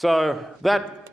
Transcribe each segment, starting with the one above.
So that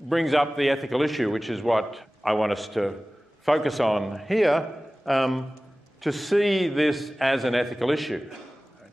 brings up the ethical issue, which is what I want us to focus on here, um, to see this as an ethical issue,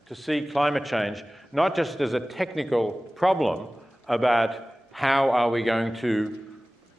to see climate change not just as a technical problem about how are we going to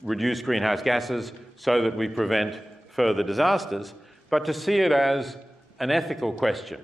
reduce greenhouse gases so that we prevent further disasters, but to see it as an ethical question.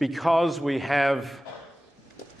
Because we have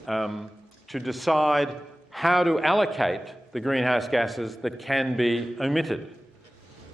um, to decide how to allocate the greenhouse gases that can be emitted.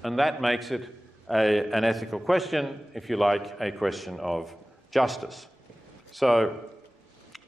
And that makes it a, an ethical question, if you like, a question of justice. So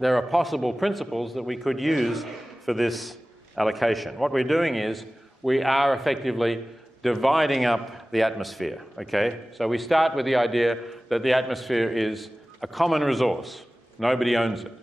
there are possible principles that we could use for this allocation. What we're doing is we are effectively dividing up the atmosphere, okay? So we start with the idea that the atmosphere is a common resource. Nobody owns it.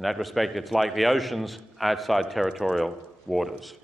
In that respect, it's like the oceans outside territorial waters.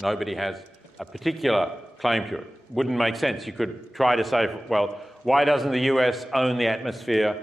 Nobody has a particular claim to it. Wouldn't make sense. You could try to say, well, why doesn't the US own the atmosphere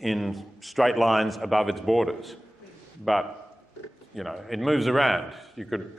in straight lines above its borders? But, you know, it moves around. You could,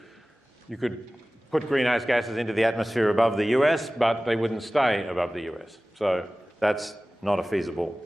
you could put greenhouse gases into the atmosphere above the US, but they wouldn't stay above the US. So that's not a feasible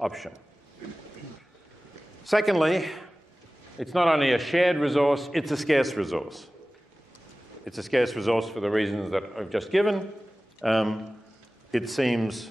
option. Secondly, it's not only a shared resource, it's a scarce resource. It's a scarce resource for the reasons that I've just given. Um, it seems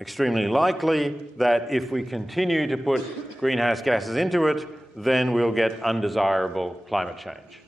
extremely likely that if we continue to put greenhouse gases into it, then we'll get undesirable climate change,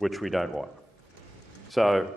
which we don't want. So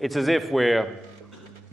it's as if we're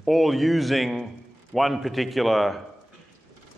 all using one particular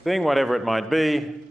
thing, whatever it might be,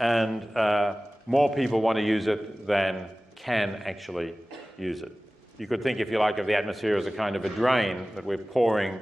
and uh, more people want to use it than can actually use it. You could think, if you like, of the atmosphere as a kind of a drain that we're pouring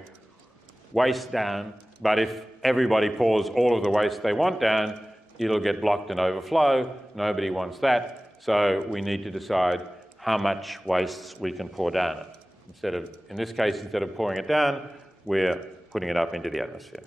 waste down, but if everybody pours all of the waste they want down, it'll get blocked and overflow. Nobody wants that, so we need to decide how much waste we can pour down it. Instead of, in this case, instead of pouring it down, we're putting it up into the atmosphere.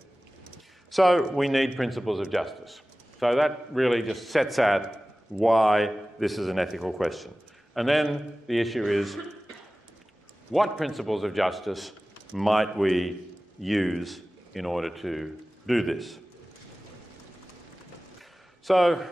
So we need principles of justice. So that really just sets out why this is an ethical question. And then the issue is what principles of justice might we use in order to do this? So,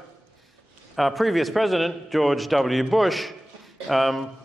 our previous president, George W. Bush, um,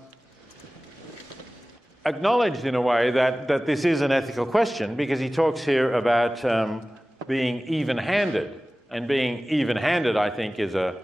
acknowledged in a way that, that this is an ethical question because he talks here about um, being even handed. And being even handed, I think, is a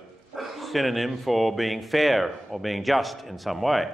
synonym for being fair or being just in some way.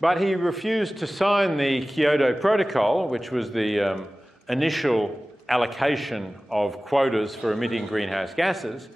But he refused to sign the Kyoto Protocol, which was the um, initial allocation of quotas for emitting greenhouse gases,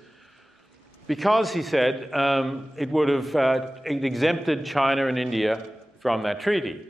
because he said um, it would have uh, exempted China and India from that treaty.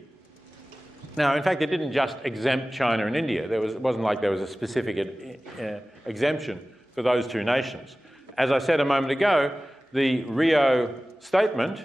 Now, in fact, it didn't just exempt China and India. There was, it wasn't like there was a specific uh, exemption for those two nations. As I said a moment ago, the Rio Statement,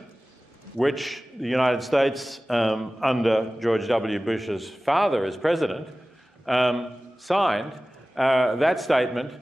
which the United States, um, under George W. Bush's father as president, um, signed, uh, that statement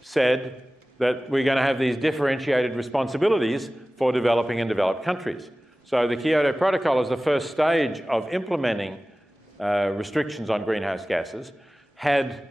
said that we're going to have these differentiated responsibilities for developing and developed countries. So the Kyoto Protocol is the first stage of implementing uh, restrictions on greenhouse gases, had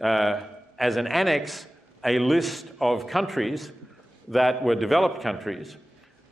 uh, as an annex a list of countries that were developed countries,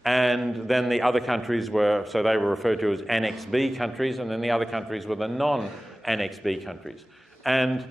and then the other countries were, so they were referred to as Annex B countries, and then the other countries were the non Annex B countries. And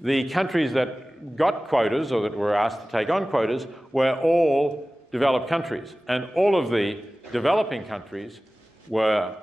the countries that got quotas or that were asked to take on quotas were all developed countries, and all of the developing countries were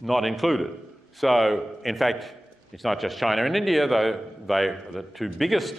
not included. So, in fact, it's not just China and India, though they are the two biggest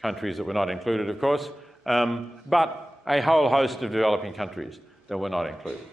countries that were not included, of course, um, but a whole host of developing countries that were not included.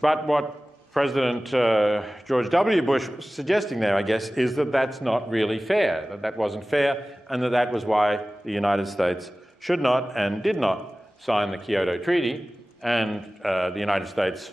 But what President uh, George W. Bush was suggesting there, I guess, is that that's not really fair, that that wasn't fair, and that that was why the United States should not and did not sign the Kyoto Treaty, and uh, the United States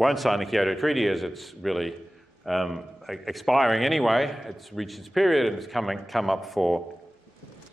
won't sign the Kyoto Treaty as it's really um, expiring anyway. It's reached its period and it's coming, come up for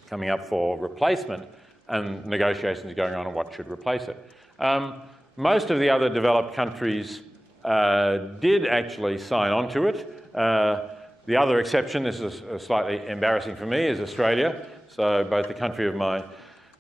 coming up for replacement, and negotiations are going on on what should replace it. Um, most of the other developed countries uh, did actually sign on to it. Uh, the other exception, this is slightly embarrassing for me, is Australia. So both the country of my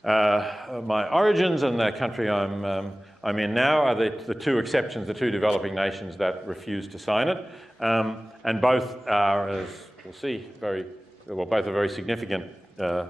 uh, my origins and the country I'm, um, I'm in now are the, the, two exceptions, the two developing nations that refuse to sign it. Um, and both are, as we'll see, very, well, both are very significant uh,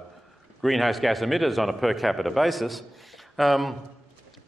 greenhouse gas emitters on a per capita basis. Um,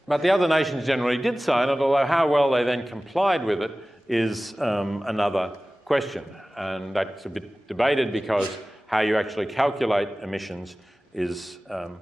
but the other nations generally did sign it, although how well they then complied with it is um, another question. And that's a bit debated because how you actually calculate emissions is um,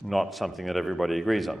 not something that everybody agrees on.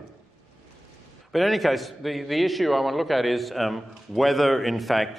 But in any case, the, the issue I want to look at is um, whether, in fact,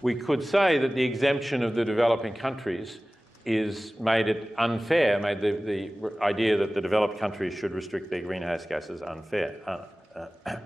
we could say that the exemption of the developing countries is made it unfair, made the, the idea that the developed countries should restrict their greenhouse gases unfair. Uh, uh,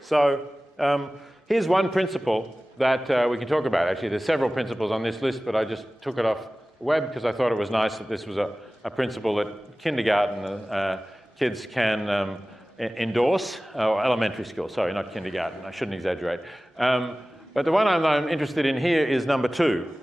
so um, here's one principle that uh, we can talk about. Actually, there's several principles on this list, but I just took it off the web because I thought it was nice that this was a, a principle that kindergarten uh, kids can um, endorse, or elementary school, sorry, not kindergarten, I shouldn't exaggerate. Um, but the one I'm, interested in here is number two.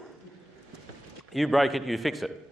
You break it, you fix it,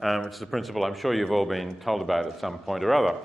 um, which is a principle I'm sure you've all been told about at some point or other.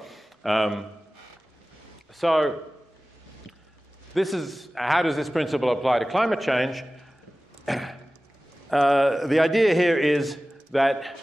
Um, so, this is how does this principle apply to climate change? Uh, the idea here is that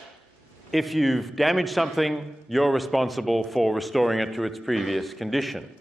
if you've damaged something, you're responsible for restoring it to its previous condition.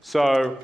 So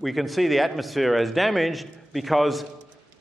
we can see the atmosphere as damaged because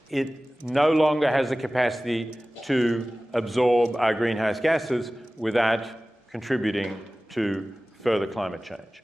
it no longer has the capacity to absorb our greenhouse gases without contributing to further climate change.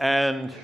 And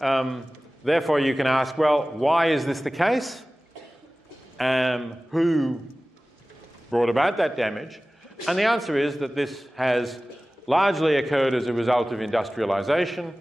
um, therefore, you can ask, well, why is this the case? Um, who brought about that damage? And the answer is that this has largely occurred as a result of industrialization,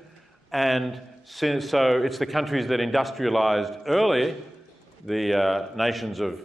and so it's the countries that industrialized early, the uh, nations of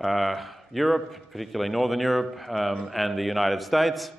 uh, Europe, particularly Northern Europe um, and the United States,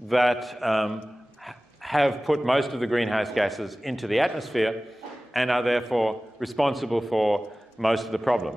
that um, have put most of the greenhouse gases into the atmosphere and are therefore responsible for most of the problem.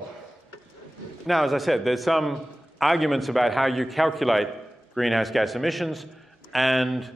Now, as I said, there's some arguments about how you calculate greenhouse gas emissions, and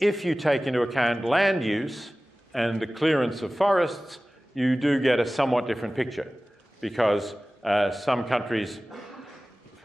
if you take into account land use and the clearance of forests, you do get a somewhat different picture because uh, some countries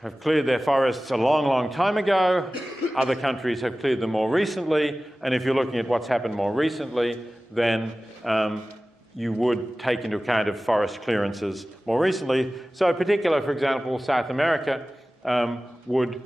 have cleared their forests a long, long time ago. Other countries have cleared them more recently. And if you're looking at what's happened more recently, then um, you would take into account of forest clearances more recently. So, in particular, for example, South America um, would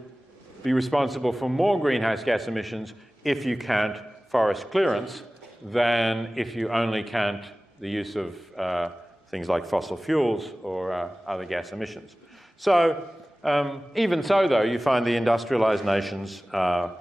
be responsible for more greenhouse gas emissions if you count forest clearance than if you only count the use of uh, things like fossil fuels or uh, other gas emissions. So, um, even so, though, you find the industrialized nations are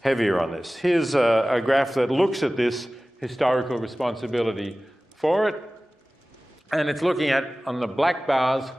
heavier on this. Here's a, a graph that looks at this historical responsibility for it. And it's looking at, on the black bars,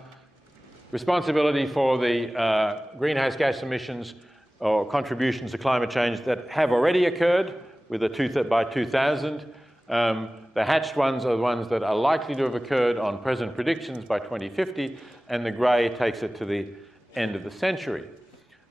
responsibility for the uh, greenhouse gas emissions or contributions to climate change that have already occurred with a two by 2000. Um, the hatched ones are the ones that are likely to have occurred on present predictions by 2050, and the grey takes it to the end of the century.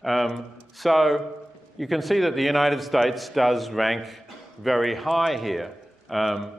Um, so you can see that the United States does rank very high here. Um,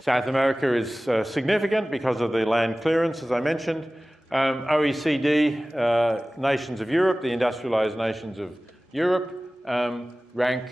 South America is uh, significant because of the land clearance, as I mentioned. Um, OECD uh, nations of Europe, the industrialized nations of Europe, um, rank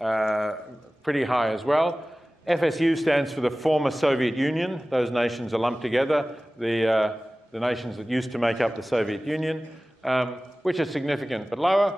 uh, pretty high as well. FSU stands for the former Soviet Union. Those nations are lumped together, the, uh, the nations that used to make up the Soviet Union, um, which is significant but lower.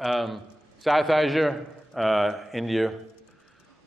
Um, South Asia, uh, India,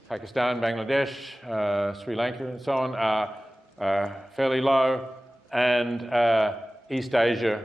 Pakistan, Bangladesh, uh, Sri Lanka, and so on are uh, fairly low, and uh, East Asia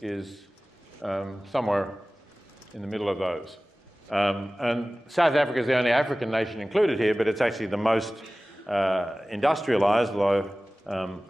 is um, somewhere in the middle of those. Um, and South Africa is the only African nation included here, but it's actually the most uh, industrialized, although, um,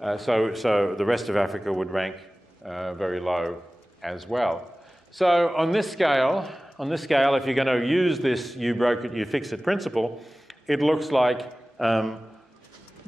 uh, so, so the rest of Africa would rank uh, very low as well. So on this scale, on this scale, if you're going to use this you broke it, you fix it principle, it looks like um,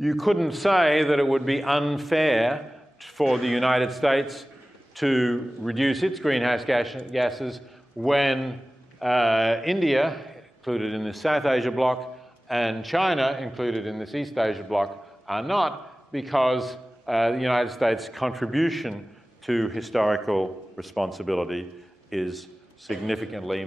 you couldn't say that it would be unfair for the United States to reduce its greenhouse gas, gases when uh, India, included in the South Asia bloc, and China, included in this East Asia bloc, are not because uh, the United States' contribution to historical responsibility is significantly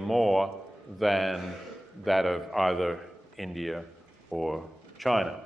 more than that of either India or China.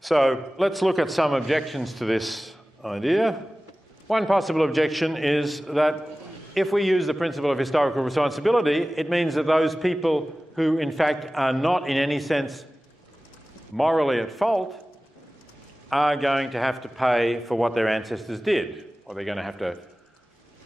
So let's look at some objections to this idea. One possible objection is that if we use the principle of historical responsibility, it means that those people who, in fact, are not in any sense morally at fault are going to have to pay for what their ancestors did, or they're going to have to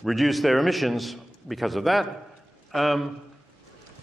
reduce their emissions because of that. Um,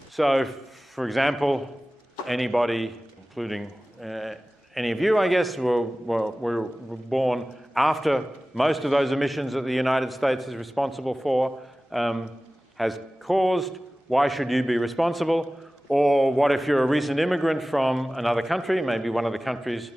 so, for example, anybody, including uh, any of you, I guess, were, were, were born after most of those emissions that the United States is responsible for um, has caused. Why should you be responsible? Or what if you're a recent immigrant from another country, maybe one of the countries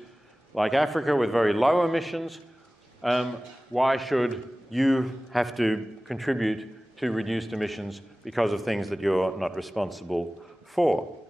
like Africa with very low emissions? Um, why should you have to contribute to reduced emissions because of things that you're not responsible for?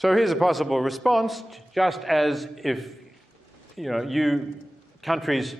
So here's a possible response, just as if you know you countries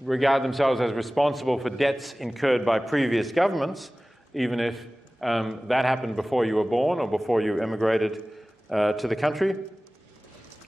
regard themselves as responsible for debts incurred by previous governments, even if um, that happened before you were born or before you emigrated uh, to the country.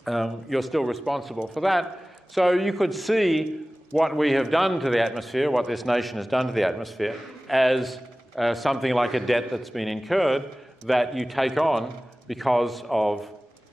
Um, you're still responsible for that. So you could see what we have done to the atmosphere, what this nation has done to the atmosphere, as uh, something like a debt that's been incurred that you take on because of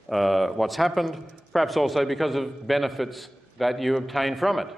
uh, what's happened, perhaps also because of benefits that you obtain from it.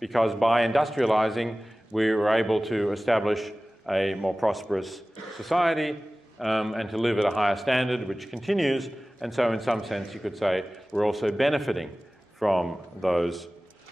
Because by industrializing, we were able to establish a more prosperous society um, and to live at a higher standard, which continues. And so, in some sense, you could say we're also benefiting from those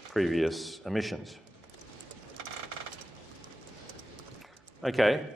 previous emissions. Okay,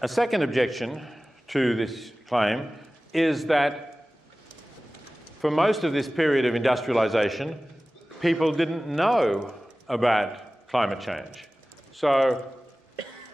a second objection to this claim is that for most of this period of industrialization, people didn't know about climate change. So,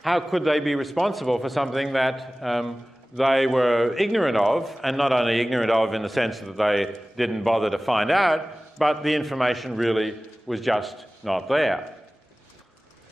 how could they be responsible for something that um, they were ignorant of, and not only ignorant of in the sense that they didn't bother to find out, but the information really was just not there?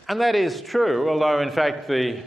And that is true, although in fact the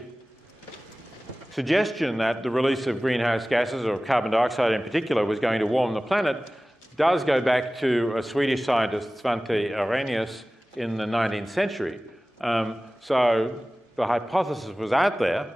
suggestion that the release of greenhouse gases, or carbon dioxide in particular, was going to warm the planet does go back to a Swedish scientist, Svante Arrhenius, in the 19th century. Um, so the hypothesis was out there,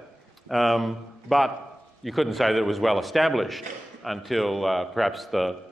um, but you couldn't say that it was well established until uh, perhaps the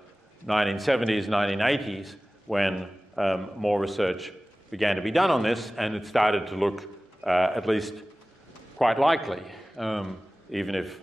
1970s, 1980s, when um, more research began to be done on this, and it started to look uh, at least quite likely um, even if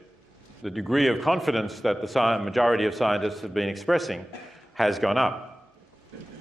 the degree of confidence that the majority of scientists have been expressing has gone up.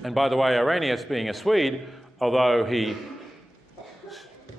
And by the way, Arrhenius, being a Swede, although he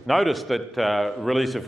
noticed that uh, release of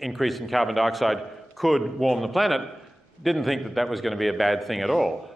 increase in carbon dioxide could warm the planet, didn't think that that was going to be a bad thing at all.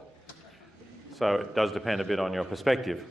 So it does depend a bit on your perspective.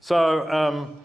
So um,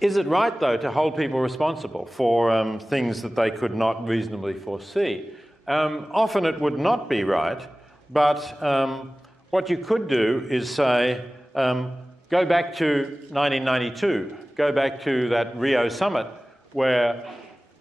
is it right, though, to hold people responsible for um, things that they could not reasonably foresee? Um, often it would not be right, but um, what you could do is say, um, go back to 1992, go back to that Rio summit, where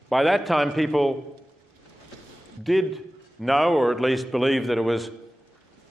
by that time people did know, or at least believe, that it was,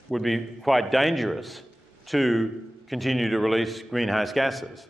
would be quite dangerous to continue to release greenhouse gases.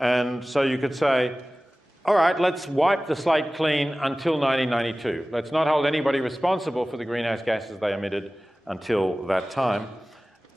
And so you could say, all right, let's wipe the slate clean until 1992. Let's not hold anybody responsible for the greenhouse gases they emitted until that time.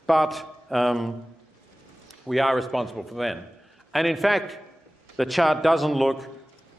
But um, we are responsible for then. And in fact, the chart doesn't look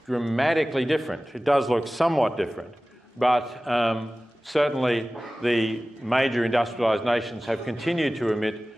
dramatically different. It does look somewhat different. But um, certainly the major industrialized nations have continued to emit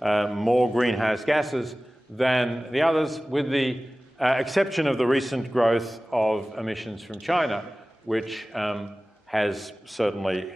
uh, more greenhouse gases than the others, with the uh, exception of the recent growth of emissions from China, which um, has certainly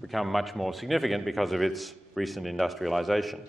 become much more significant because of its recent industrialization.